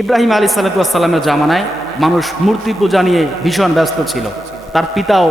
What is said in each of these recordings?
ইব্রাহিম আলী সাল্লাতামের জামানায় মানুষ মূর্তি পূজা নিয়ে ভীষণ ব্যস্ত ছিল। তার পিতাও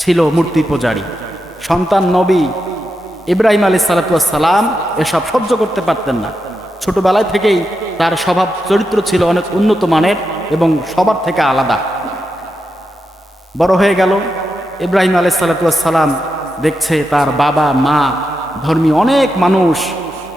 ছিল মূর্তি পূজারী। সন্তান নবী ইব্রাহিম আলী সালাতাম এসব সহ্য করতে পারতেন না। ছোটবেলায় থেকেই তার স্বভাব চরিত্র ছিল অনেক উন্নত মানের এবং সবার থেকে আলাদা। বড় হয়ে গেল, ইব্রাহিম আলী সালাতাম দেখছে তার বাবা, মা ধর্মী অনেক মানুষ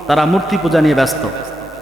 তারা মূর্তি পূজা নিয়ে ব্যস্ত।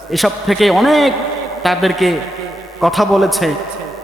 এসব থেকে অনেক তাদেরকে কথা বলেছে,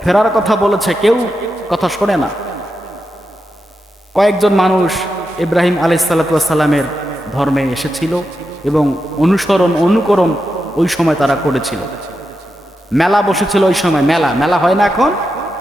ফেরার কথা বলেছে, কেউ কথা শোনে না। কয়েকজন মানুষ ইব্রাহিম আলি সাল্লামের ধর্মে এসেছিল এবং অনুসরণ, অনুকরণ ওই সময় তারা করেছিল। মেলা বসেছিল ওই সময়, মেলা। মেলা হয় না এখন?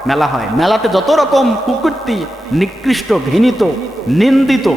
মেলা হয়। মেলাতে যত রকম কুকৃতি, নিকৃষ্ট, ঘৃণিত, নিন্দিত,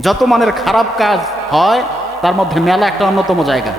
যত মানের খারাপ কাজ হয়, তার মধ্যে মেলা একটা অন্যতম জায়গা।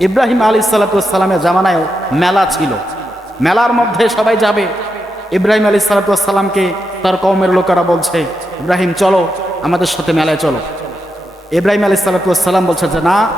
ইব্রাহিম আলী সাল্লাতামের জামানায় মেলা ছিল। মেলার মধ্যে সবাই যাবে। ইব্রাহিম আলী সাল্লাতামকে তার কৌমের লোকেরা বলছে, ইব্রাহিম, চলো, আমাদের সাথে মেলায় চলো। ইব্রাহিম আলী সাল্লাতাম বলছে যে, না,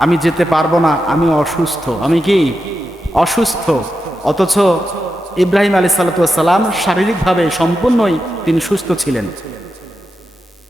আমি যেতে পারব না, আমি অসুস্থ। আমি কি? অসুস্থ। অথচ ইব্রাহিম আলী সাল্লাতাম শারীরিকভাবে সম্পূর্ণই তিনি সুস্থ ছিলেন।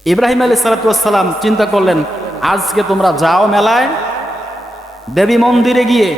ইব্রাহিম আলী সাল্লাতাম চিন্তা করলেন, আজকে তোমরা যাও মেলায় দেবী মন্দিরে গিয়ে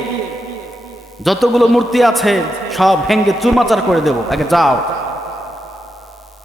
যতগুলো মূর্তি আছে, সব ভেঙ্গে চুরমাচার করে দেব। আগে যাও।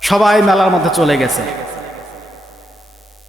সবাই মেলার মধ্যে চলে গেছে।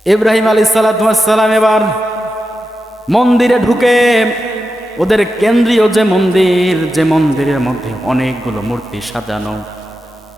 ইব্রাহিম আলী সাল্লাম এবার মন্দিরে ঢুকে, ওদের কেন্দ্রীয় যে মন্দির, যে মন্দিরের মধ্যে অনেকগুলো মূর্তি সাজানো।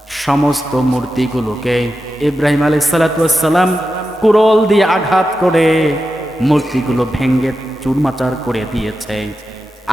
সমস্ত মূর্তিগুলোকে ইব্রাহিম আলী সাল্লাম কুরল দিয়ে আঘাত করে মূর্তিগুলো ভেঙ্গে চুরমাচার করে দিয়েছে।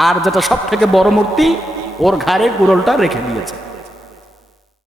আর যেটা সব থেকে বড় মূর্তি ওর ঘাড়ে কুরলটা রেখে দিয়েছে।